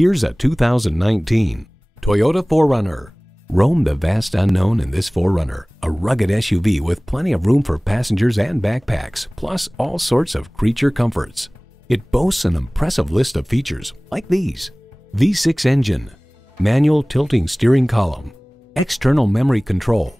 Here's a 2019 Toyota 4Runner. Roam the vast unknown in this 4Runner, a rugged SUV with plenty of room for passengers and backpacks, plus all sorts of creature comforts. It boasts an impressive list of features like these. V6 engine, manual tilting steering column, external memory control,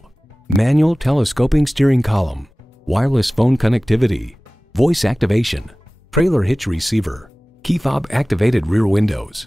manual telescoping steering column, wireless phone connectivity, voice activation, trailer hitch receiver, key fob activated rear windows,